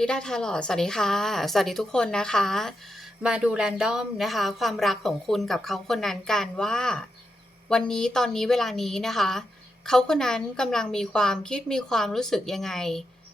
ลิดาทาลอดสวัสดีค่ะ สวัสดีทุกคนนะคะ มาดูแรนดอมนะคะ ความรักของคุณกับเขาคนนั้นกันว่า วันนี้ตอนนี้เวลานี้นะคะ เขาคนนั้นกำลังมีความคิดมีความรู้สึกยังไง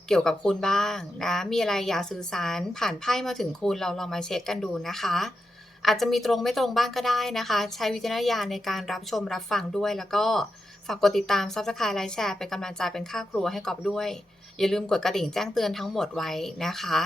เกี่ยวกับคุณบ้างนะ มีอะไรอยากสื่อสารผ่านไพ่มาถึงคุณเราลองมาเช็คกันดูนะคะ อาจจะมีตรงไม่ตรงบ้างก็ได้นะคะ ใช้วิจารณญาณในการรับชมรับฟังด้วย แล้วก็ฝากกดติดตามซับสไครต์ไลค์แชร์เป็นกำลังใจเป็นค่าครัวให้กอบด้วย อย่าลืมกดกระดิ่งแจ้งเตือนทั้งหมดไว้นะคะ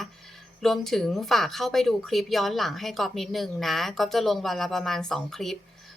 รวมถึงฝากเข้าไปดูคลิปย้อนหลังให้กอบนิดนึงนะกอบจะลงวันละประมาณ 2 คลิป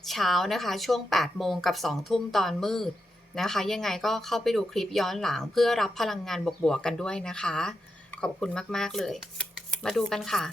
เช้านะคะช่วง 8 โมงกับ 2 ทุ่มตอนมืดนะคะ ยังไงก็เข้าไปดูคลิปย้อนหลังเพื่อรับพลังงานบวกๆกันด้วยนะคะ ขอบคุณมากๆเลย มาดูกันค่ะ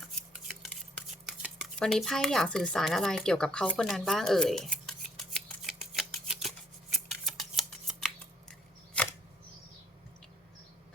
วันนี้ไพ่อยากสื่อสารอะไรเกี่ยวกับเขาคนนั้นบ้างเอ่ย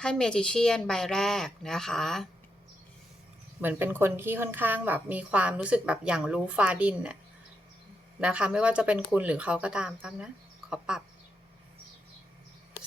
ไพ่เมจิเชียนใบแรกนะคะ เหมือนเป็นคนที่ค่อนข้างแบบมีความรู้สึกแบบอย่างรู้ฟ้าดินน่ะนะคะ ไม่ว่าจะเป็นคุณหรือเขาก็ตามครับนะ ขอปรับ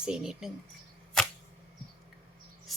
สีนิดนึง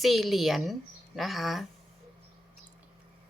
สี่เหรียญนะคะ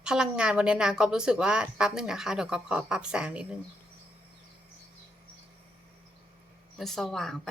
พลังงานวันนี้นะกอบรู้สึกว่าแป๊บนึงนะคะ เดี๋ยวกอบขอปรับแสงนิดนึง มันสว่างไป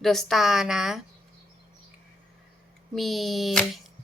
เดอะสตาร์นะ มี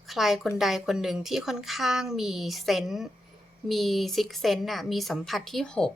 ใครคนใดคนหนึ่งที่ค่อนข้างมีเซนส์มีซิกเซนส์น่ะมีสัมผัสที่หก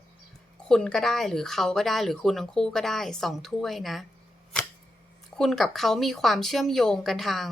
คุณก็ได้หรือเขาก็ได้หรือคุณทั้งคู่ก็ได้สองถ้วยนะ คุณกับเขามีความเชื่อมโยงกันทาง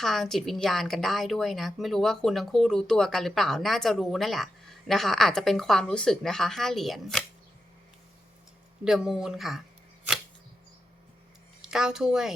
ทางจิตวิญญาณกันได้ด้วยนะ ไม่รู้ว่าคุณทั้งคู่รู้ตัวกันหรือเปล่าน่าจะรู้นั่นแหละนะคะ อาจจะเป็นความรู้สึกนะคะห้าเหรียญเดอะมูนค่ะเก้าถ้วย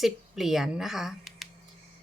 สิบเหรียญนะคะ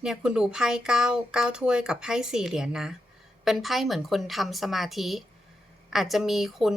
เนี่ยคุณดูไพ่เก้าเก้าถ้วยกับไพ่สี่เหรียญนะ เป็นไพ่เหมือนคนทำสมาธิ อาจจะมีคุณ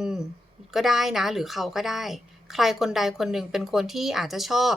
ก็ได้นะ หรือเขาก็ได้ ใครคนใดคนหนึ่งเป็นคนที่อาจจะชอบ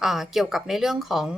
เอเกี่ยวกับในเรื่องของ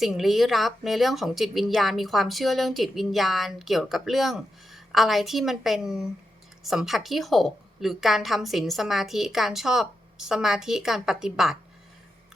สิ่งลี้ลับ ในเรื่องของจิตวิญญาณ มีความเชื่อเรื่องจิตวิญญาณ เกี่ยวกับเรื่องอะไรที่มันเป็นสัมผัสที่หกหรือการทำศีลสมาธิการชอบสมาธิการปฏิบัติ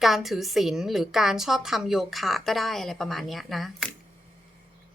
การถือศีลหรือการชอบทำโยคะก็ได้อะไรประมาณนี้นะ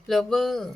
เลเวอร์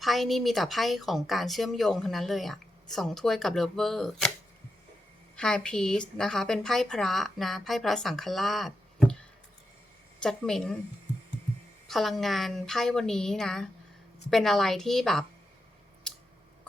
ไพ่นี่มีแต่ไพ่ของการเชื่อมโยงทั้งนั้นเลยอะสองถ้วยกับเลเวอร์ไฮพีซนะคะ เป็นไพ่พระนะไพ่พระสังฆราชจัดเมนพลังงานไพ่วันนี้นะ เป็นอะไรที่แบบ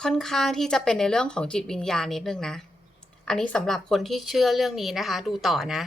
ค่อนข้างที่จะเป็นในเรื่องของจิตวิญญาณนิดนึงนะ อันนี้สำหรับคนที่เชื่อเรื่องนี้นะคะ ดูต่อนะ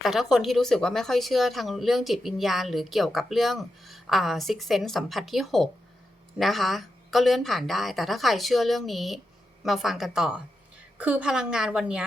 แต่ถ้าคนที่รู้สึกว่าไม่ค่อยเชื่อทางเรื่องจิตวิญญาณ หรือเกี่ยวกับเรื่องอ่าซิกเซนสัมผัสที่ 6 นะคะ ก็เลื่อนผ่านได้ แต่ถ้าใครเชื่อเรื่องนี้มาฟังกันต่อ คือพลังงานวันนี้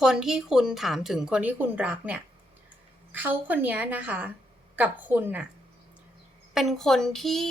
คนที่คุณถามถึงคนที่คุณรักเนี่ยเขาคนนี้นะคะ กับคุณน่ะเป็นคนที่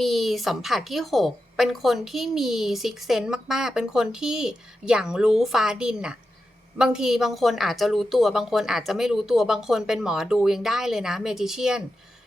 มีสัมผัสที่ 6 เป็นคนที่มีซิกเซนมาก ๆ เป็นคนที่อย่างรู้ฟ้าดินน่ะ บางทีบางคนอาจจะรู้ตัว บางคนอาจจะไม่รู้ตัว บางคนเป็นหมอดูยังได้เลยนะเมจิเชียน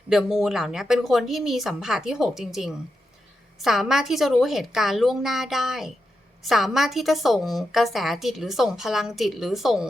เดอะมูนเหล่านี้เป็นคนที่มีสัมผัสที่ 6 จริง ๆ สามารถที่จะรู้เหตุการณ์ล่วงหน้าได้ สามารถที่จะส่งกระแสจิตหรือส่งพลังจิตหรือส่ง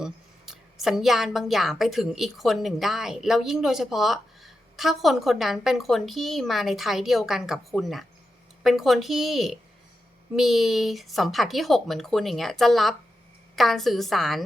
สัญญาณบางอย่างไปถึงอีกคนหนึ่งได้ แล้วยิ่งโดยเฉพาะ ถ้าคนคนนั้นเป็นคนที่มาในไทยเดียวกันกับคุณน่ะ เป็นคนที่มีสัมผัสที่ 6 เหมือนคุณอย่างเงี้ย จะรับ การสื่อสาร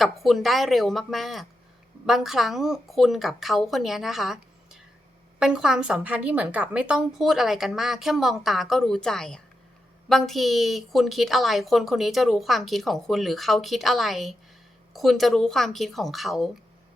กับคุณได้เร็วมากๆ บางครั้งคุณกับเขาคนนี้นะคะ เป็นความสัมพันธ์ที่เหมือนกับไม่ต้องพูดอะไรกันมาก แค่มองตาก็รู้ใจอะบางทีคุณคิดอะไรคนคนนี้จะรู้ความคิดของคุณหรือเขาคิดอะไร คุณจะรู้ความคิดของเขา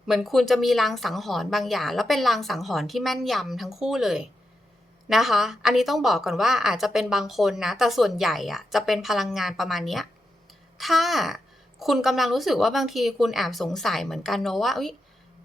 เหมือนคุณจะมีลางสังหรณ์บางอย่าง แล้วเป็นลางสังหรณ์ที่แม่นยำทั้งคู่เลยนะคะ อันนี้ต้องบอกก่อนว่าอาจจะเป็นบางคนนะ แต่ส่วนใหญ่อะจะเป็นพลังงานประมาณเนี้ย ถ้า คุณกำลังรู้สึกว่าบางทีคุณแอบสงสัยเหมือนกันเนอะว่า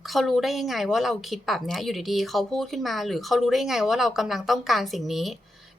เขารู้ได้ยังไงว่าเราคิดแบบเนี้ยอยู่ดีๆเขาพูดขึ้นมา หรือเขารู้ได้ยังไงว่าเรากำลังต้องการสิ่งนี้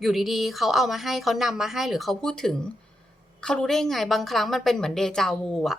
อยู่ดีๆเขาเอามาให้เขานำมาให้หรือเขาพูดถึงเขารู้ได้ยังไงบางครั้งมันเป็นเหมือนเดจาวูอะ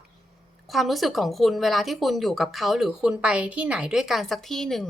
ความรู้สึกของคุณเวลาที่คุณอยู่กับเขาหรือคุณไปที่ไหนด้วยกันสักที่หนึ่ง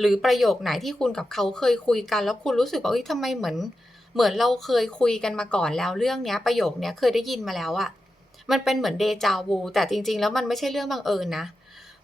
หรือประโยคไหนที่คุณกับเขาเคยคุยกัน แล้วคุณรู้สึกว่าเอ้ยทำไมเหมือน เหมือนเราเคยคุยกันมาก่อนแล้วเรื่องเนี้ยประโยคเนี้ยเคยได้ยินมาแล้วอะ มันเป็นเหมือนเดจาวูแต่จริง ๆ แล้วมันไม่ใช่เรื่องบังเอิญนะ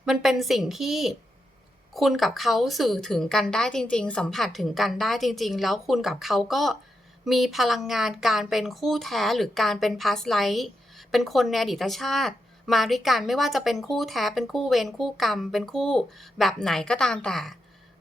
มันเป็นสิ่งที่คุณกับเขาสื่อถึงกันได้จริง ๆ สัมผัสถึงกันได้จริง ๆ แล้วคุณกับเขาก็มีพลังงานการเป็นคู่แท้หรือการเป็น past life เป็นคนในอดีตชาติ มาด้วยกันไม่ว่าจะเป็นคู่แท้เป็นคู่เวรคู่กรรม เป็นคู่แบบไหนก็ตามแต่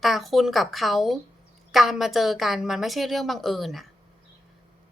แต่คุณกับเขาการมาเจอกันมันไม่ใช่เรื่องบังเอิญอะ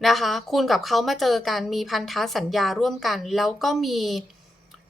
นะคะ คุณกับเขามาเจอกันมีพันธสัญญาร่วมกัน แล้วก็มี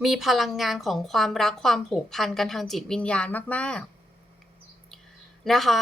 มีพลังงานของความรักความผูกพันกันทางจิตวิญญาณมาก ๆ นะคะ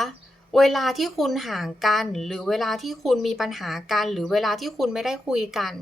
เวลาที่คุณห่างกัน หรือเวลาที่คุณมีปัญหากัน หรือเวลาที่คุณไม่ได้คุยกัน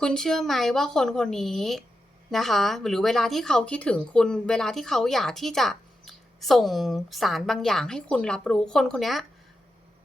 คุณเชื่อไหมว่าคนคนนี้นะคะ หรือเวลาที่เขาคิดถึงคุณ เวลาที่เขาอยากที่จะส่งสารบางอย่างให้คุณรับรู้คนคนนี้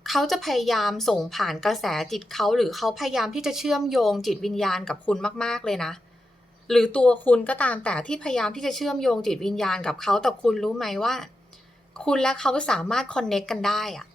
เขาจะพยายามส่งผ่านกระแสจิตเขาหรือเขาพยายามที่จะเชื่อมโยงจิตวิญญาณกับคุณมาก ๆ เลยนะ หรือตัวคุณก็ตามแต่ที่พยายามที่จะเชื่อมโยงจิตวิญญาณกับเขาแต่คุณรู้ไหมว่า คุณและเขาสามารถคอนเน็กกันได้อะ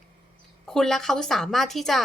คุณและเขาสามารถที่จะ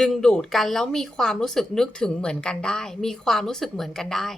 ดึงดูดกันแล้วมีความรู้สึกนึกถึงเหมือนกันได้ มีความรู้สึกเหมือนกันได้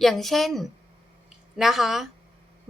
อย่างเช่นนะคะ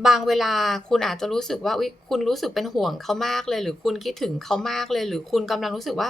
บางเวลาคุณอาจจะรู้สึกว่าอุ๊ยคุณรู้สึกเป็นห่วงเขามากเลย หรือคุณคิดถึงเขามากเลย หรือคุณกำลังรู้สึกว่า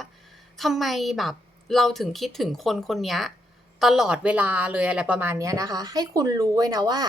ทำไมแบบเราถึงคิดถึงคนคนนี้ตลอดเวลาเลยอะไรประมาณนี้นะคะ ให้คุณรู้ไว้นะว่า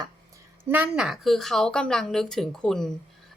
นั่นน่ะ คือเขากำลังนึกถึงคุณ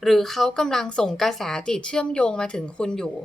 หรือเขากำลังส่งกระแสจิตเชื่อมโยงมาถึงคุณอยู่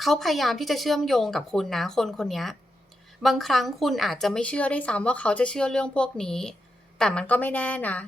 เขาพยายามที่จะเชื่อมโยงกับคุณนะคนคนนี้บางครั้งคุณอาจจะไม่เชื่อได้วยซ้ำว่าเขาจะเชื่อเรื่องพวกนี้ แต่มันก็ไม่แน่นะ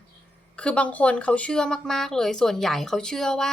คือบางคนเขาเชื่อมากๆเลย ส่วนใหญ่เขาเชื่อว่า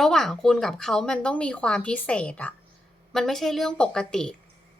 ระหว่างคุณกับเขามันต้องมีความพิเศษอะมันไม่ใช่เรื่องปกติ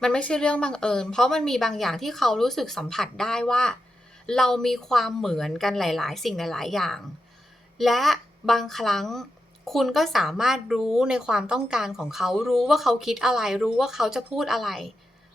มันไม่ใช่เรื่องบังเอิญ เพราะมันมีบางอย่างที่เขารู้สึกสัมผัสได้ว่า เรามีความเหมือนกันหลาย ๆ สิ่งหลาย ๆ อย่าง และบางครั้งคุณก็สามารถรู้ในความต้องการของเขา รู้ว่าเขาคิดอะไร รู้ว่าเขาจะพูดอะไร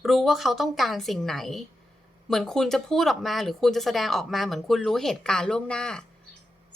รู้ว่าเขาต้องการสิ่งไหน เหมือนคุณจะพูดออกมาหรือคุณจะแสดงออกมาเหมือนคุณรู้เหตุการณ์ล่วงหน้า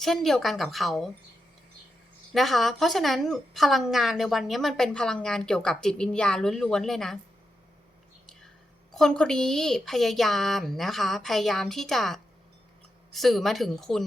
เช่นเดียวกันกับเขานะคะ เพราะฉะนั้นพลังงานในวันนี้มันเป็นพลังงานเกี่ยวกับจิตวิญญาณล้วนๆเลยนะ คนคนนี้พยายามนะคะ พยายามที่จะสื่อมาถึงคุณ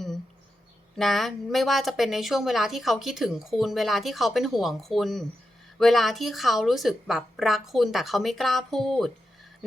นะไม่ว่าจะเป็นในช่วงเวลาที่เขาคิดถึงคุณ เวลาที่เขาเป็นห่วงคุณ เวลาที่เขารู้สึกแบบรักคุณแต่เขาไม่กล้าพูด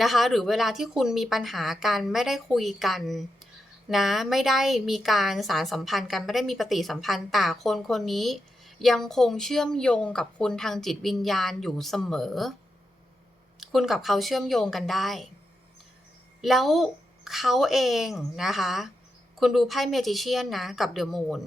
นะคะ หรือเวลาที่คุณมีปัญหากันไม่ได้คุยกันนะไม่ได้มีการสารสัมพันธ์กันไม่ได้มีปฏิสัมพันธ์แต่คนคนนี้ ยังคงเชื่อมโยงกับคุณทางจิตวิญญาณอยู่เสมอ คุณกับเขาเชื่อมโยงกันได้ แล้วเขาเองนะคะ คุณดูไพ่เมจิเชียนนะ กับเดอะมูน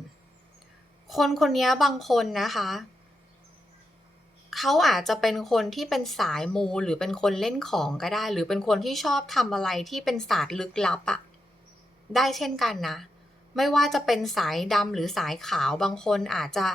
คนคนนี้บางคนนะคะ เขาอาจจะเป็นคนที่เป็นสายมู หรือเป็นคนเล่นของก็ได้ หรือเป็นคนที่ชอบทำอะไรที่เป็นศาสตร์ลึกลับอะได้เช่นกันนะ ไม่ว่าจะเป็นสายดำหรือสายขาวบางคนอาจจะ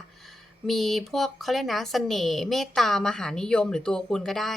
มีพวกเขาเรียกนะเสน่ห์เมตตามหานิยมหรือตัวคุณก็ได้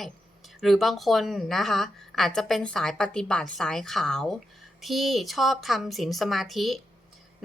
หรือบางคนนะคะ อาจจะเป็นสายปฏิบัติสายขาวที่ชอบทำศีลสมาธิ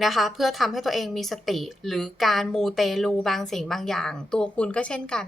นะคะ เพื่อทำให้ตัวเองมีสติหรือการมูเตลูบางสิ่งบางอย่าง ตัวคุณก็เช่นกัน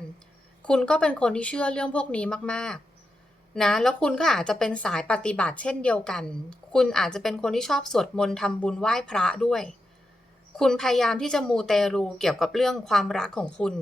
คุณก็เป็นคนที่เชื่อเรื่องพวกนี้มากๆ นะ แล้วคุณก็อาจจะเป็นสายปฏิบัติเช่นเดียวกัน คุณอาจจะเป็นคนที่ชอบสวดมนต์ทำบุญไหว้พระด้วย คุณพยายามที่จะมูเตลูเกี่ยวกับเรื่องความรักของคุณ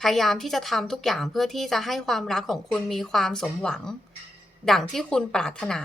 พยายามที่จะทำทุกอย่างเพื่อที่จะให้ความรักของคุณมีความสมหวัง ดังที่คุณปรารถนา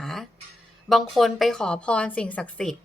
บางคนไปขอพรสิ่งศักดิ์สิทธิ์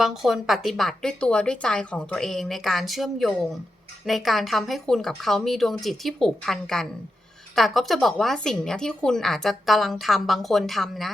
บางคนปฏิบัติด้วยตัวด้วยใจของตัวเองในการเชื่อมโยง ในการทำให้คุณกับเขามีดวงจิตที่ผูกพันกัน แต่ก็จะบอกว่าสิ่งเนี้ยที่คุณอาจจะกำลังทำบางคนทำนะ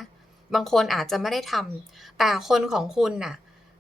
บางคนอาจจะไม่ได้ทำแต่คนของคุณน่ะ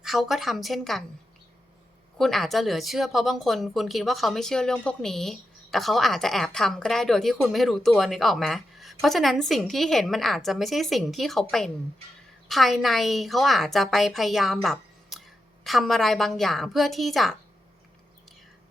เขาก็ทำเช่นกัน คุณอาจจะเหลือเชื่อ เพราะบางคนคุณคิดว่าเขาไม่เชื่อเรื่องพวกนี้ แต่เขาอาจจะแอบทำก็ได้โดยที่คุณไม่รู้ตัวนึกออกไหมเพราะฉะนั้นสิ่งที่เห็นมันอาจจะไม่ใช่สิ่งที่เขาเป็น ภายในเขาอาจจะไปพยายามแบบทำอะไรบางอย่างเพื่อที่จะ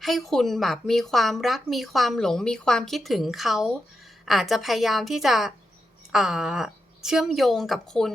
ให้คุณแบบมีความรักมีความหลงมีความคิดถึงเขา อาจจะพยายามที่จะเชื่อมโยงกับคุณ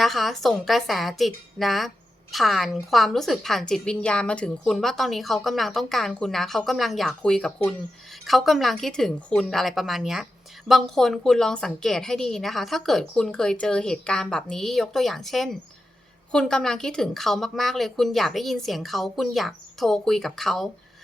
นะคะ ส่งกระแสจิตนะ ผ่านความรู้สึกผ่านจิตวิญญาณมาถึงคุณ ว่าตอนนี้เขากำลังต้องการคุณนะ เขากำลังอยากคุยกับคุณ เขากำลังคิดถึงคุณอะไรประมาณนี้บางคนคุณลองสังเกตให้ดีนะคะ ถ้าเกิดคุณเคยเจอเหตุการณ์แบบนี้ยกตัวอย่างเช่น คุณกำลังคิดถึงเขามากๆเลย คุณอยากได้ยินเสียงเขา คุณอยากโทรคุยกับเขา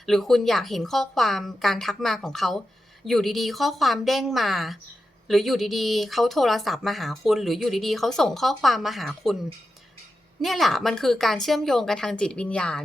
หรือคุณอยากเห็นข้อความการทักมาของเขา อยู่ดีๆ ข้อความเด้งมา หรืออยู่ดีๆ เขาโทรศัพท์มาหาคุณ หรืออยู่ดีๆ เขาส่งข้อความมาหาคุณ เนี่ยแหละมันคือการเชื่อมโยงกันทางจิตวิญญาณ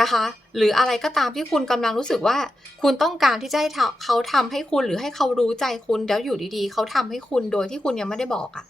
นะคะ หรืออะไรก็ตามที่คุณกำลังรู้สึกว่า คุณต้องการที่จะให้เขาทำให้คุณหรือให้เขารู้ใจคุณแล้วอยู่ดีๆ เขาทำให้คุณโดยที่คุณยังไม่ได้บอกอะ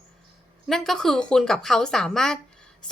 นั่นก็คือคุณกับเขาสามารถ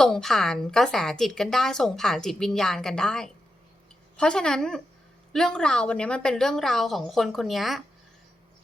ส่งผ่านกระแสจิตกันได้ ส่งผ่านจิตวิญญาณกันได้ เพราะฉะนั้นเรื่องราววันนี้มันเป็นเรื่องราวของคนคนนี้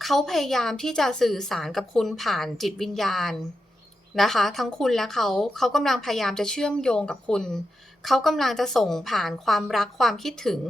เขาพยายามที่จะสื่อสารกับคุณผ่านจิตวิญญาณนะคะ ทั้งคุณและเขาเขากำลังพยายามจะเชื่อมโยงกับคุณ เขากำลังจะส่งผ่านความรักความคิดถึง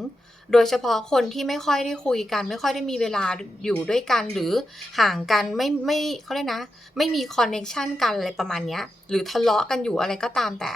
โดยเฉพาะคนที่ไม่ค่อยได้คุยกัน ไม่ค่อยได้มีเวลาอยู่ด้วยกันหรือห่างกันไม่ไม่เขาเรียกนะ ไม่มีคอนเน็ชันกันอะไรประมาณนี้หรือทะเลาะกันอยู่อะไรก็ตามแต่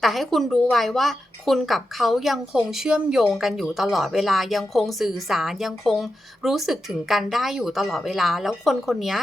แต่ให้คุณรู้ไว้ว่า คุณกับเขายังคงเชื่อมโยงกันอยู่ตลอดเวลายังคงสื่อสารยังคงรู้สึกถึงกันได้อยู่ตลอดเวลา แล้วคนคนนี้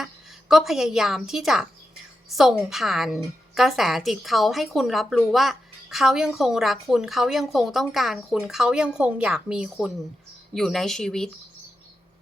ก็พยายามที่จะส่งผ่านกระแสจิตเขาให้คุณรับรู้ว่า เขายังคงรักคุณ เขายังคงต้องการคุณ เขายังคงอยากมีคุณอยู่ในชีวิต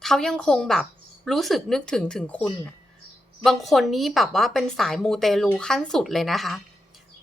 เขายังคงแบบรู้สึกนึกถึงถึงคุณ บางคนนี่แบบว่าเป็นสายมูเตลูขั้นสุดเลยนะคะ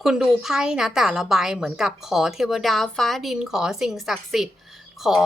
คุณดูไพ่นะ แต่ละใบเหมือนกับขอเทวดาฟ้าดินขอสิ่งศักดิ์สิทธิ์ ขอ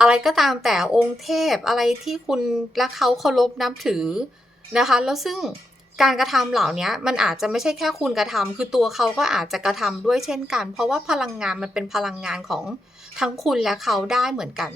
อะไรก็ตามแต่องค์เทพอะไรที่คุณและเขาเคารพนับถือนะคะ แล้วซึ่งการกระทำเหล่านี้มันอาจจะไม่ใช่แค่คุณกระทำคือตัวเขาก็อาจจะกระทำด้วยเช่นกัน เพราะว่าพลังงานมันเป็นพลังงานของทั้งคุณและเขาได้เหมือนกัน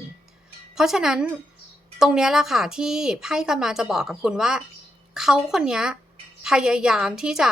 เพราะฉะนั้นตรงนี้แหละค่ะที่ไพ่กำลังจะบอกกับคุณว่า เขาคนนี้พยายามที่จะ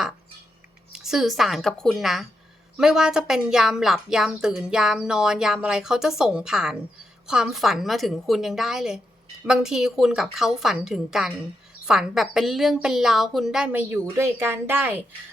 สื่อสารกับคุณนะ ไม่ว่าจะเป็นยามหลับยามตื่น ยามนอน ยามอะไรเขาจะส่งผ่านความฝันมาถึงคุณยังได้เลย บางทีคุณกับเขาฝันถึงกัน ฝันแบบเป็นเรื่องเป็นราวคุณได้มาอยู่ด้วยกันได้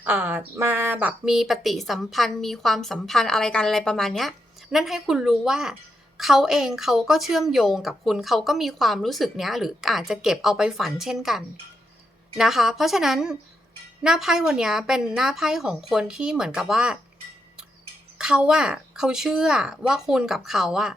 อ่อมาแบบมีปฏิสัมพันธ์ มีความสัมพันธ์อะไรกันอะไรประมาณเนี้ยนั่นให้คุณรู้ว่าเขาเองเขาก็เชื่อมโยงกับคุณเขาก็มีความรู้สึกเนี้ยหรืออาจจะเก็บเอาไปฝันเช่นกันนะคะ เพราะฉะนั้น หน้าไพ่วันนี้เป็นหน้าไพ่ของคนที่เหมือนกับว่าเขาอะเขาเชื่อว่าคุณกับเขาอะ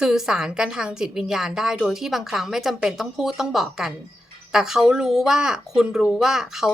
สื่อสารกันทางจิตวิญญาณได้โดยที่บางครั้งไม่จำเป็นต้องพูดต้องบอกกัน แต่เขารู้ว่าคุณรู้ว่าเขา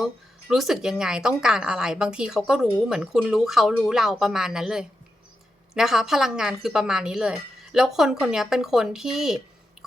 รู้สึกยังไงต้องการอะไร บางทีเขาก็รู้เหมือนคุณรู้เขารู้เราประมาณนั้นเลยนะคะ พลังงานคือประมาณนี้เลย แล้วคนคนนี้เป็นคนที่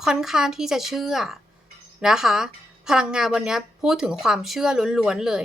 ค่อนข้างที่จะเชื่อนะคะ พลังงานวันนี้พูดถึงความเชื่อล้วนๆเลย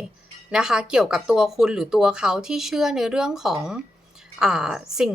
นะคะ เกี่ยวกับตัวคุณหรือตัวเขาที่เชื่อในเรื่องของอสิ่ง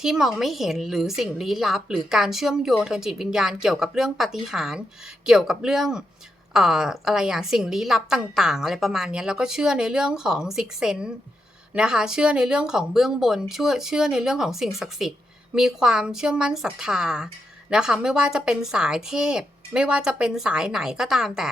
ที่มองไม่เห็นหรือสิ่งลี้ลับ หรือการเชื่อมโยงทางจิตวิญญาณ เกี่ยวกับเรื่องปาฏิหาริ์เกี่ยวกับเรื่องเอ่อะไรอะสิ่งลี้ลับต่างๆ อะไรประมาณนี้แล้วก็เชื่อในเรื่องของ Sixth Sense นะคะ เชื่อในเรื่องของเบื้องบนเชื่อเชื่อในเรื่องของสิ่งศักดิ์สิทธิ์ มีความเชื่อมั่นศรัทธานะคะ ไม่ว่าจะเป็นสายเทพ ไม่ว่าจะเป็นสายไหนก็ตามแต่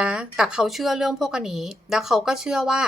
นะ แต่เขาเชื่อเรื่องพวกนี้ แล้วเขาก็เชื่อว่า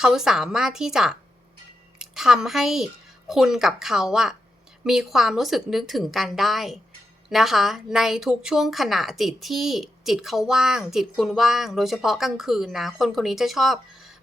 เขาสามารถที่จะทำให้คุณกับเขาอะมีความรู้สึกนึกถึงกันได้นะคะ ในทุกช่วงขณะจิตที่จิตเขาว่าง จิตคุณว่าง โดยเฉพาะกลางคืนนะ คนคนนี้จะชอบ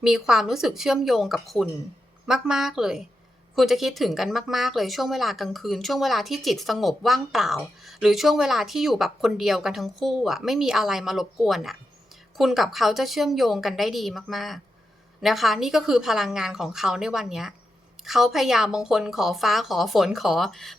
มีความรู้สึกเชื่อมโยงกับคุณมาก ๆ เลย คุณจะคิดถึงกันมาก ๆ เลยช่วงเวลากลางคืน ช่วงเวลาที่จิตสงบว่างเปล่า หรือช่วงเวลาที่อยู่แบบคนเดียวกันทั้งคู่อะไม่มีอะไรมารบกวนอะ คุณกับเขาจะเชื่อมโยงกันได้ดีมากๆนะคะ นี่ก็คือพลังงานของเขาในวันเนี้ยเขาพยายามบางคนขอฟ้าขอฝนขอ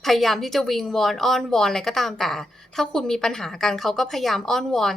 พยายามที่จะวิงวอนอ้อนวอนอะไรก็ตามแต่ ถ้าคุณมีปัญหากันเขาก็พยายามอ้อนวอน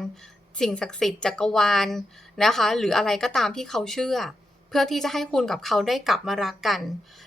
สิ่งศักดิ์สิทธิ์จักรวาลนะคะ หรืออะไรก็ตามที่เขาเชื่อ พื่อที่จะให้คุณกับเขาได้กลับมารักกัน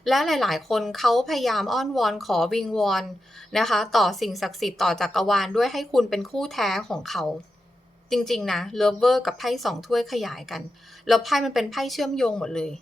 และหลาย ๆ คนเขาพยายามอ้อนวอนขอวิงวอนนะคะ ต่อสิ่งศักดิ์สิทธิ์ต่อจักรวาลด้วยให้คุณเป็นคู่แท้ของเขา จริง ๆ นะ Lover กับไพ่2ถ้วยขยายกัน แล้วไพ่มันเป็นไพ่เชื่อมโยงหมดเลย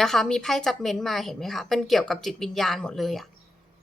นะคะ มีไพ่ Judgment มาเห็นไหมคะ เป็นเกี่ยวกับจิตวิญญาณหมดเลยอะ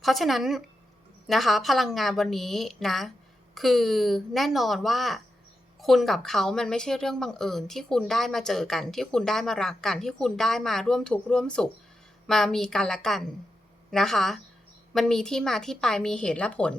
เพราะฉะนั้นนะคะ พลังงานวันนี้นะ คือแน่นอนว่า คุณกับเขามันไม่ใช่เรื่องบังเอิญที่คุณได้มาเจอกัน ที่คุณได้มารักกัน ที่คุณได้มาร่วมทุกข์ร่วมสุข มามีกันและกันนะคะ มันมีที่มาที่ไปมีเหตุและผล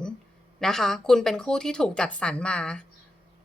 นะคะ คุณเป็นคู่ที่ถูกจัดสรรมา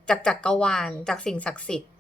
จากจักรวาลจากสิ่งศักดิ์สิทธิ์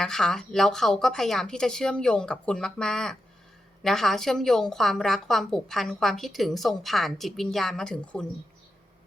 นะคะ แล้วเขาก็พยายามที่จะเชื่อมโยงกับคุณมาก ๆนะคะ เชื่อมโยงความรักความผูกพันความคิดถึงส่งผ่านจิตวิญญาณมาถึงคุณ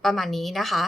ประมาณนี้นะคะ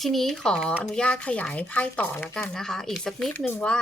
ทีนี้ขออนุญาตขยายไพ่ต่อแล้วกันนะคะ อีกสักนิดนึงว่า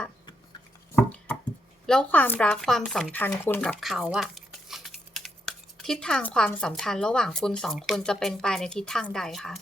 แล้วความรักความสัมพันธ์คุณกับเขาอะทิศทางความสัมพันธ์ระหว่างคุณสองคนจะเป็นไปในทิศทางใดคะ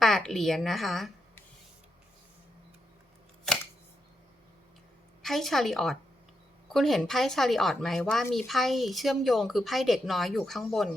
แปดเหรียญนะคะไพ่ชาริออต คุณเห็นไพ่ชาริออตไหมว่ามีไพ่เชื่อมโยงคือไพ่เด็กน้อยอยู่ข้างบน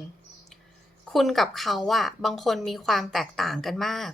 คุณกับเขาอะบางคนมีความแตกต่างกันมาก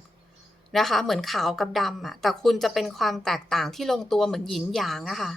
นะคะ เหมือนขาวกับดำอะแต่คุณจะเป็นความแตกต่างที่ลงตัวเหมือนหยินหยางอะค่ะ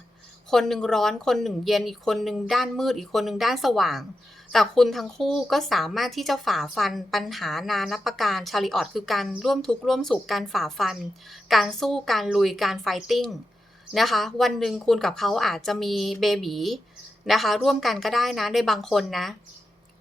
คนหนึ่งร้อนคนหนึ่งเย็นอีกคนหนึ่งด้านมืดอีกคนหนึ่งด้านสว่าง แต่คุณทั้งคู่ก็สามารถที่จะฝ่าฟันปัญหานานับประการชาริออตคือการร่วมทุกข์ร่วมสุขการฝ่าฟัน การสู้การลุยการไฟติ้ง นะคะ วันหนึ่งคุณกับเขาอาจจะมีเบบีนะคะ ร่วมกันก็ได้นะในบางคนนะ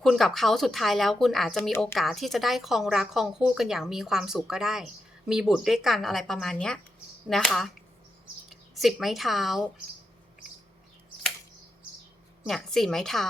คุณกับเขาสุดท้ายแล้วคุณอาจจะมีโอกาสที่จะได้ครองรักครองคู่กันอย่างมีความสุขก็ได้ มีบุตรด้วยกันอะไรประมาณเนี้ยนะคะสิบไม้เท้าเนี่ยสี่ไม้เท้า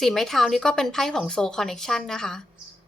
สี่ไม้เท้านี่ก็เป็นไพ่ของโซลคอนเน c ชันนะคะ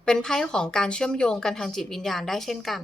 เป็นไพ่ของการเชื่อมโยงกันทางจิตวิญญาณได้เช่นกัน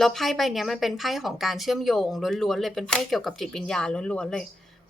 แล้วไพ่ใบนี้มันเป็นไพ่ของการเชื่อมโยงล้วนๆเลยเป็นไพ่เกี่ยวกับจิตวิญญาณล้วนๆเลย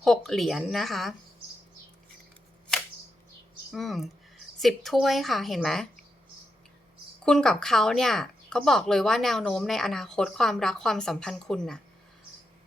หกเหรียญนนะคะ อืมสิบถ้วยค่ะเห็นไหมคุณกับเขาเนี่ยก็บอกเลยว่าแนวโน้มในอนาคตความรักความสัมพันธ์คุณน่ะ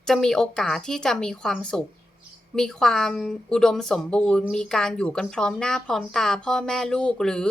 จะมีโอกาสที่จะมีความสุข มีความอุดมสมบูรณ์ มีการอยู่กันพร้อมหน้าพร้อมตาพ่อแม่ลูกหรือ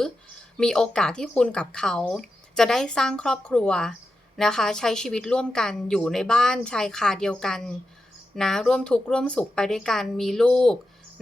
มีโอกาสที่คุณกับเขา จะได้สร้างครอบครัว นะคะ ใช้ชีวิตร่วมกันอยู่ในบ้านชายคาเดียวกันนะร่วมทุกข์ร่วมสุขไปด้วยกันมีลูก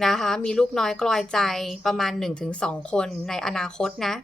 นะคะ มีลูกน้อยกลอยใจประมาณ 1-2 คนในอนาคตนะ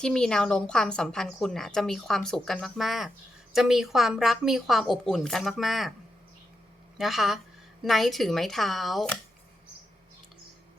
ที่มีแนวโน้มความสัมพันธ์คุณนะจะมีความสุขกันมาก ๆ จะมีความรักมีความอบอุ่นกันมาก ๆ นะคะไนท์ถือไม้เท้า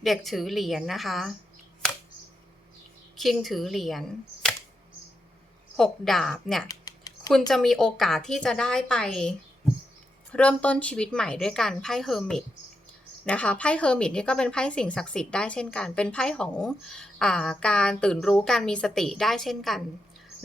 เด็กถือเหรียญนนะคะ คิงถือเหรียญหกดาบเนี่ย คุณจะมีโอกาสที่จะได้ไปเริ่มต้นชีวิตใหม่ด้วยกันไพ่เฮอร์มิตนะคะไพ่เฮอร์มิตนี่ก็เป็นไพ่สิ่งศักดิ์สิทธิ์ได้เช่นกัน เป็นไพ่ของอาการตื่นรู้การมีสติได้เช่นกัน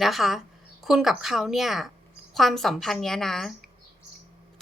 นะคะ คุณกับเขาเนี่ยความสัมพันธ์เนี้ยนะ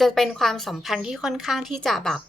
จะเป็นความสัมพันธ์ที่ค่อนข้างที่จะแบบ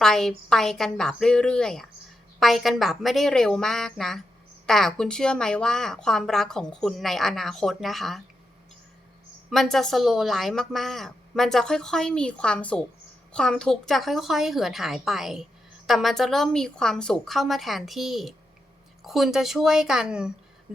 ไปไปกันแบบเรื่อยๆอะไปกันแบบไม่ได้เร็วมากนะ แต่คุณเชื่อไหมว่าความรักของคุณในอนาคตนะคะ มันจะสโลไลฟ์มากๆ มันจะค่อยๆมีความสุข ความทุกข์จะค่อยๆ เหือนหายไป แต่มันจะเริ่มมีความสุขเข้ามาแทนที่ คุณจะช่วยกัน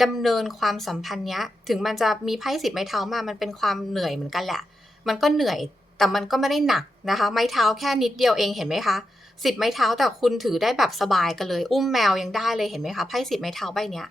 ดำเนินความสัมพันธ์เนี้ย ถึงมันจะมีไพ่สิบไม้เท้ามา มันเป็นความเหนื่อยเหมือนกันแหละ มันก็เหนื่อยแต่มันก็ไม่ได้หนักนะคะ ไม้เท้าแค่นิดเดียวเองเห็นไหมคะสิบไม้เท้าแต่คุณถือได้แบบสบายกันเลย อุ้มแมวยังได้เลยเห็นไหมคะไพ่สิบไม้เท้าใบเนี้ย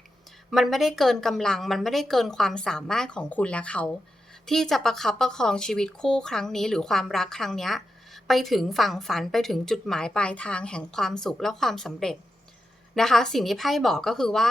มันไม่ได้เกินกำลัง มันไม่ได้เกินความสามารถของคุณและเขา ที่จะประคับประคองชีวิตคู่ครั้งนี้หรือความรักครั้งนี้ไปถึงฝั่งฝันไปถึงจุดหมายปลายทางแห่งความสุขและความสำเร็จนะคะ สิ่งที่ไพ่บอกก็คือว่า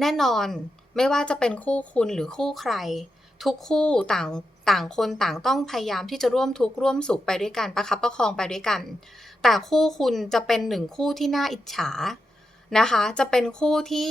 แน่นอนไม่ว่าจะเป็นคู่คุณหรือคู่ใคร ทุกคู่ต่างต่างคนต่างต้องพยายามที่จะร่วมทุกข์ร่วมสุขไปด้วยกันประคับประคองไปด้วยกัน แต่คู่คุณจะเป็นหนึ่งคู่ที่น่าอิจฉานะคะ จะเป็นคู่ที่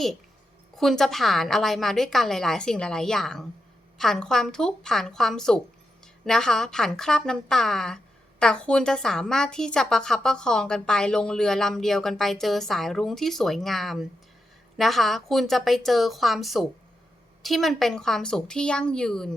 คุณจะผ่านอะไรมาด้วยกันหลาย ๆ สิ่งหลาย ๆ อย่าง ผ่านความทุกข์ผ่านความสุขนะคะ ผ่านคราบน้ำตา แต่คุณจะสามารถที่จะประคับประคองกันไปลงเรือลำเดียวกันไปเจอสายรุ้งที่สวยงามนะคะ คุณจะไปเจอความสุข ที่มันเป็นความสุขที่ยั่งยืน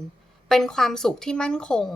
เป็นความสุขที่มั่นคง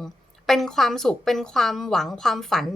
เป็นความสุขเป็นความหวังความฝัน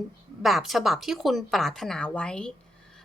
แบบฉบับที่คุณปรารถนาไว้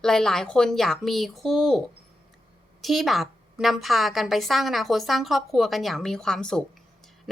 หลายๆ คนอยากมีคู่ที่แบบนำพากันไปสร้างอนาคตสร้างครอบครัวกันอย่างมีความสุข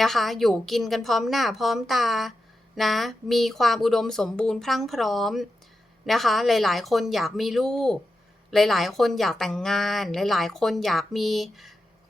นะคะ อยู่กินกันพร้อมหน้าพร้อมตานะมีความอุดมสมบูรณ์พรั่งพร้อมนะคะ หลายๆ คนอยากมีลูก หลายๆ คนอยากแต่งงาน หลายๆ คนอยากมี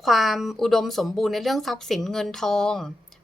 ความอุดมสมบูรณ์ในเรื่องทรัพย์สินเงินทอง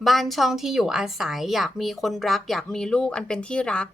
บ้านช่องที่อยู่อาศัย อยากมีคนรัก อยากมีลูกอันเป็นที่รัก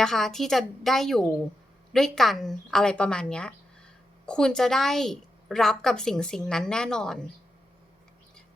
นะคะ ที่จะได้อยู่ด้วยกันอะไรประมาณนี้คุณจะได้รับกับสิ่งสิ่งนั้นแน่นอน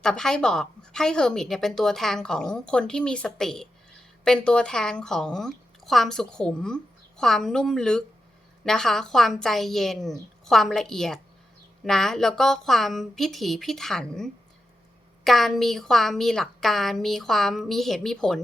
แต่ไพ่บอกไพ่เฮอร์มิตเนี่ยเป็นตัวแทนของคนที่มีสติ เป็นตัวแทนของความสุขุม ความนุ่มลึกนะคะ ความใจเย็น ความละเอียดนะแล้วก็ความพิถีพิถัน การมีความมีหลักการ มีความมีเหตุมีผล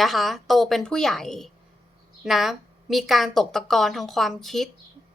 นะคะ โตเป็นผู้ใหญ่นะมีการตกตะกอนทางความคิด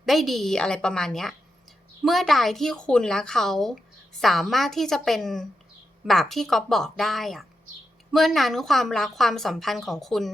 ได้ดีอะไรประมาณเนี้ยเมื่อใดที่คุณและเขา สามารถที่จะเป็นแบบที่ก๊อฟบอกได้อะเมื่อนั้นความรักความสัมพันธ์ของคุณ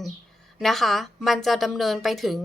นะคะ มันจะดำเนินไปถึง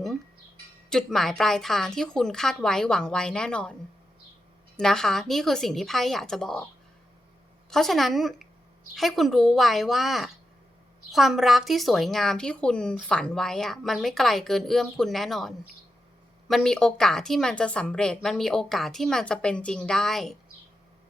จุดหมายปลายทางที่คุณคาดไว้หวังไว้แน่นอนนะคะ นี่คือสิ่งที่ไพ่อยากจะบอก เพราะฉะนั้นให้คุณรู้ไว้ว่า ความรักที่สวยงามที่คุณฝันไว้อะมันไม่ไกลเกินเอื้อมคุณแน่นอน มันมีโอกาสที่มันจะสำเร็จ มันมีโอกาสที่มันจะเป็นจริงได้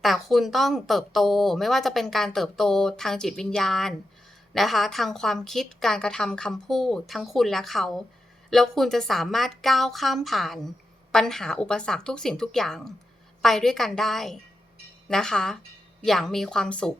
แต่คุณต้องเติบโตไม่ว่าจะเป็นการเติบโตทางจิตวิญญาณนะคะ ทางความคิดการกระทำคำพูดทั้งคุณและเขา แล้วคุณจะสามารถก้าวข้ามผ่านปัญหาอุปสรรคทุกสิ่งทุกอย่างไปด้วยกันได้นะคะ อย่างมีความสุข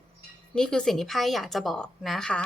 นี่คือสิ่งที่ไพ่อยากจะบอกนะคะ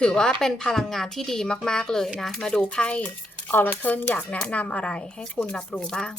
ถือว่าเป็นพลังงานที่ดีมากๆเลยนะ มาดูไพ่ออร์เคิลอยากแนะนำอะไรให้คุณรับรู้บ้าง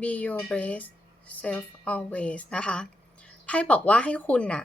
be your best self always นะคะไพ่บอกว่าให้คุณน่ะ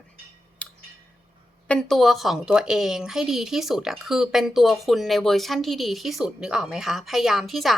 เป็นตัวของตัวเองให้ดีที่สุดอะคือเป็นตัวคุณในเวอร์ชั่นที่ดีที่สุดนึกออกไหมคะ พยายามที่จะ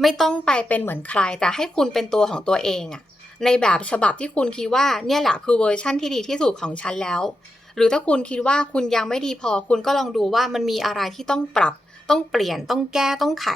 ไม่ต้องไปเป็นเหมือนใคร แต่ให้คุณเป็นตัวของตัวเองอะในแบบฉบับที่คุณคิดว่าเนี่ยแหละคือเวอร์ชั่นที่ดีที่สุดของฉันแล้ว หรือถ้าคุณคิดว่าคุณยังไม่ดีพอ คุณก็ลองดูว่ามันมีอะไรที่ต้องปรับ ต้องเปลี่ยนต้องแก้ต้องไข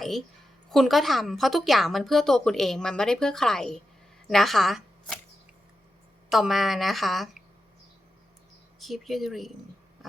คุณก็ทำเพราะทุกอย่างมันเพื่อตัวคุณเองมันไม่ได้เพื่อใครนะคะ ต่อมานะคะ keep your dream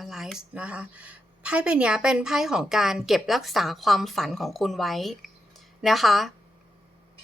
alive นะคะไพ่ใบนี้เป็นไพ่ของการเก็บรักษาความฝันของคุณไว้นะคะ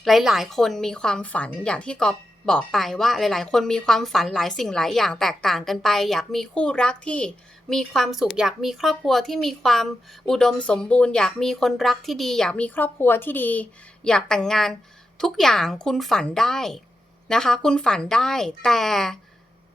หลายๆ คนมีความฝันอย่างที่ก๊อฟ บอกไปว่าหลาย ๆ คนมีความฝันหลายสิ่งหลายอย่างแตกต่างกันไป อยากมีคู่รักที่มีความสุข อยากมีครอบครัวที่มีความอุดมสมบูรณ์ อยากมีคนรักที่ดี อยากมีครอบครัวที่ดี อยากแต่งงานทุกอย่างคุณฝันได้นะคะ คุณฝันได้แต่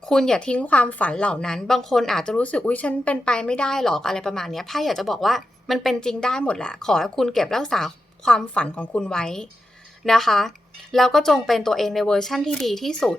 คุณอย่าทิ้งความฝันเหล่านั้น บางคนอาจจะรู้สึกอุ้ยฉันเป็นไปไม่ได้หรอกอะไรประมาณนี้ไพ่อยากจะบอกว่ามันเป็นจริงได้หมดแหละ ขอให้คุณเก็บรักษาความฝันของคุณไว้นะคะ แล้วก็จงเป็นตัวเองในเวอร์ชั่นที่ดีที่สุด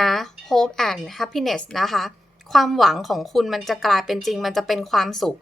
นะ hope and happiness นะคะ ความหวังของคุณมันจะกลายเป็นจริง มันจะเป็นความสุข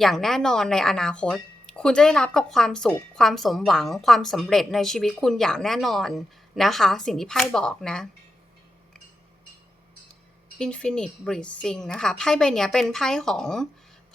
อย่างแน่นอนในอนาคต คุณจะได้รับกับความสุข ความสมหวัง ความสำเร็จในชีวิตคุณอย่างแน่นอนนะคะ สิ่งที่ไพ่บอกนะ Infinite Breathing นะคะ ไพ่ใบนี้เป็นไพ่ของ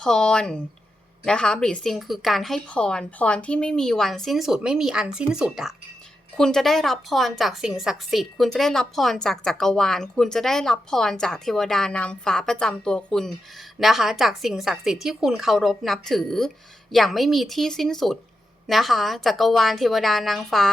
พรนะคะ Breathing คือการให้พร พรที่ไม่มีวันสิ้นสุด ไม่มีอันสิ้นสุดอะ คุณจะได้รับพรจากสิ่งศักดิ์สิทธิ์ คุณจะได้รับพรจากจักรวาล คุณจะได้รับพรจากเทวดานางฟ้าประจำตัวคุณนะคะ จากสิ่งศักดิ์สิทธิ์ที่คุณเคารพนับถือ อย่างไม่มีที่สิ้นสุดนะคะจักรวาลเทวดานางฟ้า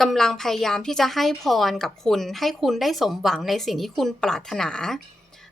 กำลังพยายามที่จะให้พรกับคุณ ให้คุณได้สมหวังในสิ่งที่คุณปรารถนา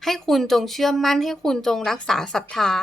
ให้คุณจงเชื่อมั่น ให้คุณจงรักษาศรัทธา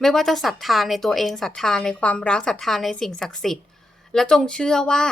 ไม่ว่าจะศรัทธาในตัวเองศรัทธาในความรักศรัทธาในสิ่งศักดิ์สิทธิ์ และจงเชื่อว่า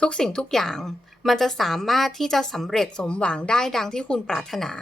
ทุกสิ่งทุกอย่างมันจะสามารถที่จะสำเร็จสมหวังได้ดังที่คุณปรารถนา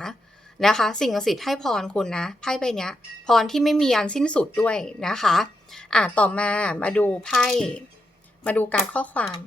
นะคะ สิ่งศักดิ์สิทธิ์ให้พรคุณนะไพ่ใบนี้พรที่ไม่มีอันสิ้นสุดด้วยนะคะอะต่อมามาดูไพ่มาดูการข้อความ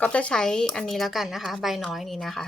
ก็จะใช้อันนี้แล้วกันนะคะ ใบน้อยนี้นะคะ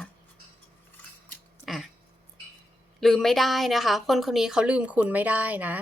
อะลืมไม่ได้นะคะ คนคนนี้เขาลืมคุณไม่ได้นะ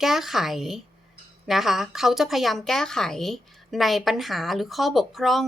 แก้ไข นะคะเขาจะพยายามแก้ไขในปัญหาหรือข้อบกพร่อง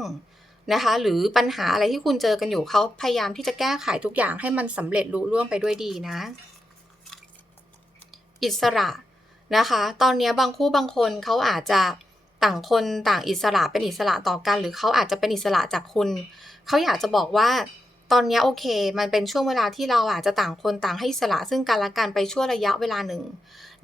นะคะหรือปัญหาอะไรที่คุณเจอกันอยู่เขาพยายามที่จะแก้ไขทุกอย่างให้มันสำเร็จลุล่วงไปด้วยดีนะ อิสระนะคะ ตอนนี้บางคู่บางคนเขาอาจจะต่างคนต่างอิสระเป็นอิสระต่อกัน หรือเขาอาจจะเป็นอิสระจากคุณ เขาอยากจะบอกว่า ตอนนี้โอเค มันเป็นช่วงเวลาที่เราอาจจะต่างคนต่างให้สระซึ่งกันและกันไปช่วงระยะเวลาหนึ่ง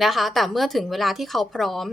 นะคะ แต่เมื่อถึงเวลาที่เขาพร้อม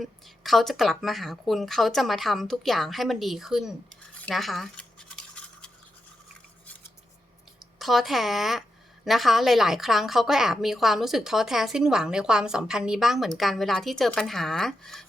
เขาจะกลับมาหาคุณ เขาจะมาทำทุกอย่างให้มันดีขึ้นนะคะท้อแท้นะคะ หลาย ๆ ครั้งเขาก็แอบมีความรู้สึกท้อแท้สิ้นหวังในความสัมพันธ์นี้บ้างเหมือนกัน เวลาที่เจอปัญหา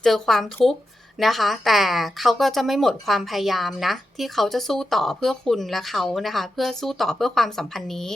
เจอความทุกข์ นะคะ แต่เขาก็จะไม่หมดความพยายามนะ ที่เขาจะสู้ต่อเพื่อคุณและเขานะคะ เพื่อสู้ต่อเพื่อความสัมพันธ์นี้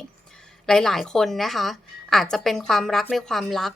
หลายๆ คนนะคะ อาจจะเป็นความรักในความรัก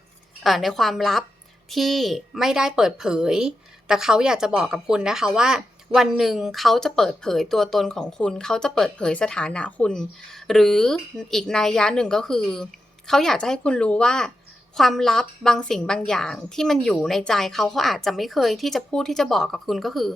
ในความลับที่ไม่ได้เปิดเผย แต่เขาอยากจะบอกกับคุณนะคะว่าวันหนึ่งเขาจะเปิดเผยตัวตนของคุณ เขาจะเปิดเผยสถานะคุณ หรืออีกนัยยะหนึ่งก็คือ เขาอยากจะให้คุณรู้ว่า ความลับบางสิ่งบางอย่างที่มันอยู่ในใจเขาเขาอาจจะไม่เคยที่จะพูดที่จะบอกกับคุณก็คือ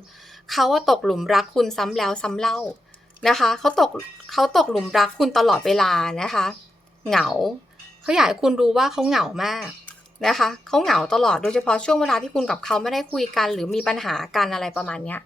เขาว่าตกหลุมรักคุณซ้ำแล้วซ้ำเล่านะคะเขาตกเขาตกหลุมรักคุณตลอดเวลานะคะ เหงาเขาอยากให้คุณรู้ว่าเขาเหงามากนะคะเขาเหงาตลอดโดยเฉพาะช่วงเวลาที่คุณกับเขาไม่ได้คุยกัน หรือมีปัญหากันอะไรประมาณเนี้ย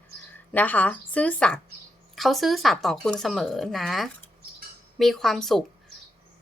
นะคะ ซื่อสัตย์เขาซื่อสัตย์ต่อคุณเสมอนะ มีความสุข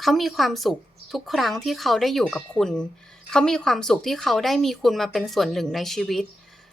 เขามีความสุข ทุกครั้งที่เขาได้อยู่กับคุณ เขามีความสุขที่เขาได้มีคุณมาเป็นส่วนหนึ่งในชีวิต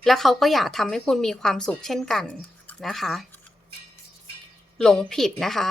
และเขาก็อยากทำให้คุณมีความสุขเช่นกันนะคะ หลงผิดนะคะ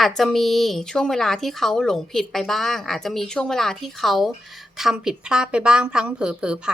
อาจจะมีช่วงเวลาที่เขาหลงผิดไปบ้าง อาจจะมีช่วงเวลาที่เขาทำผิดพลาดไปบ้างพลั้งเผลอเผลอไผ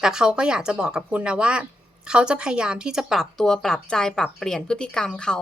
แต่เขาก็อยากจะบอกกับคุณนะว่าเขาจะพยายามที่จะปรับตัวปรับใจปรับเปลี่ยนพฤติกรรมเขา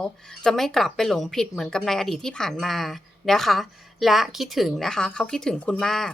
จะไม่กลับไปหลงผิดเหมือนกับในอดีตที่ผ่านมานะคะ และคิดถึงนะคะ เขาคิดถึงคุณมาก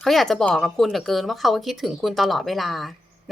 เขาอยากจะบอกกับคุณเหลือเกินว่าเขาคิดถึงคุณตลอดเวลา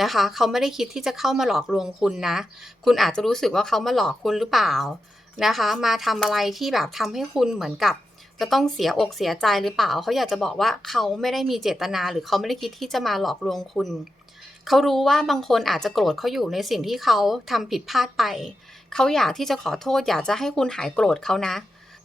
นะคะ เขาไม่ได้คิดที่จะเข้ามาหลอกลวงคุณนะ คุณอาจจะรู้สึกว่าเขามาหลอกคุณหรือเปล่านะคะ มาทำอะไรที่แบบทำให้คุณเหมือนกับ จะต้องเสียอกเสียใจหรือเปล่า เขาอยากจะบอกว่าเขาไม่ได้มีเจตนา หรือเขาไม่ได้คิดที่จะมาหลอกลวงคุณเขารู้ว่าบางคนอาจจะโกรธเขาอยู่ในสิ่งที่เขาทำผิดพลาดไป เขาอยากที่จะขอโทษ อยากจะให้คุณหายโกรธเขานะ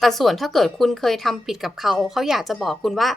แต่ส่วนถ้าเกิดคุณเคยทำผิดกับเขาเขาอยากจะบอกคุณว่า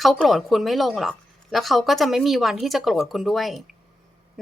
เขาโกรธคุณไม่ลงหรอก แล้วเขาก็จะไม่มีวันที่จะโกรธคุณด้วย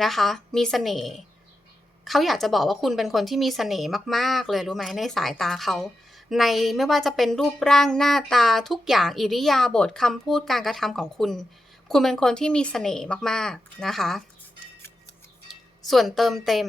นะคะ มีเสน่ห์เขาอยากจะบอกว่าคุณเป็นคนที่มีเสน่ห์มากๆ เลยรู้ไหมในสายตาเขา ในไม่ว่าจะเป็นรูปร่างหน้าตาทุกอย่างอิริยาบถคำพูดการกระทำของคุณ คุณเป็นคนที่มีเสน่ห์มากๆนะคะ ส่วนเติมเต็ม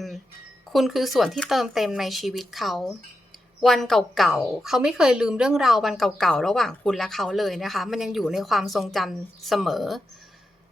คุณคือส่วนที่เติมเต็มในชีวิตเขา วันเก่าๆ เขาไม่เคยลืมเรื่องราววันเก่าๆ ระหว่างคุณและเขาเลยนะคะ มันยังอยู่ในความทรงจำเสมอ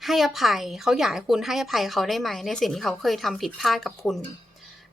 ให้อภัยเขาอยากให้คุณให้อภัยเขาได้ไหม ในสิ่งที่เขาเคยทำผิดพลาดกับคุณ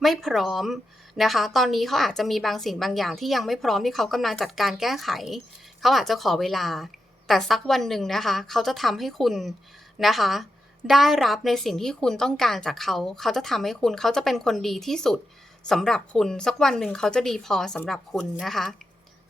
ไม่พร้อมนะคะ ตอนนี้เขาอาจจะมีบางสิ่งบางอย่างที่ยังไม่พร้อมที่เขากำลังจัดการแก้ไข เขาอาจจะขอเวลา แต่สักวันหนึ่งนะคะ เขาจะทำให้คุณนะคะ ได้รับในสิ่งที่คุณต้องการจากเขา เขาจะทำให้คุณ เขาจะเป็นคนดีที่สุด สำหรับคุณสักวันหนึ่งเขาจะดีพอสำหรับคุณนะคะ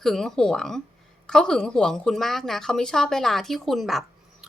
หึงหวง เขาหึงหวงคุณมากนะ เขาไม่ชอบเวลาที่คุณแบบ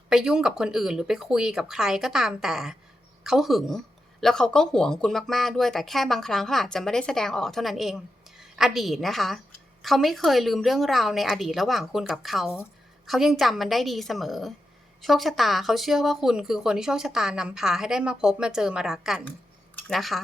ไปยุ่งกับคนอื่น หรือไปคุยกับใครก็ตามแต่เขาหึง แล้วเขาก็หวงคุณมากๆด้วย แต่แค่บางครั้งเขาอาจจะไม่ได้แสดงออกเท่านั้นเอง อดีตนะคะ เขาไม่เคยลืมเรื่องราวในอดีตระหว่างคุณกับเขา เขายังจำมันได้ดีเสมอ โชคชะตาเขาเชื่อว่าคุณคือคนที่โชคชะตานำพาให้ได้มาพบมาเจอมารักกันนะคะ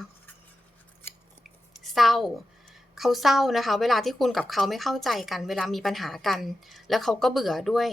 เศร้า เขาเศร้านะคะ เวลาที่คุณกับเขาไม่เข้าใจกัน เวลามีปัญหากัน แล้วเขาก็เบื่อด้วย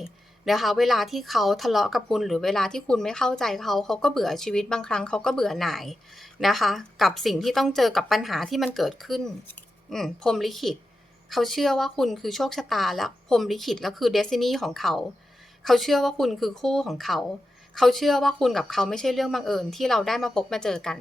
นะคะ เวลาที่เขาทะเลาะกับคุณหรือเวลาที่คุณไม่เข้าใจเขาเขาก็เบื่อชีวิตบางครั้งเขาก็เบื่อหน่ายนะคะ กับสิ่งที่ต้องเจอกับปัญหาที่มันเกิดขึ้นอืมพรมลิขิต เขาเชื่อว่าคุณคือโชคชะตาและพรมลิขิตและคือเดซินีของเขา เขาเชื่อว่าคุณคือคู่ของเขา เขาเชื่อว่าคุณกับเขาไม่ใช่เรื่องบังเอิญที่เราได้มาพบมาเจอกัน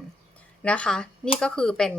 นะคะ นี่ก็คือเป็น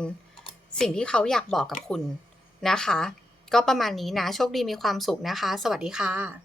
สิ่งที่เขาอยากบอกกับคุณนะคะ ก็ประมาณนี้นะ โชคดีมีความสุขนะคะ สวัสดีค่ะ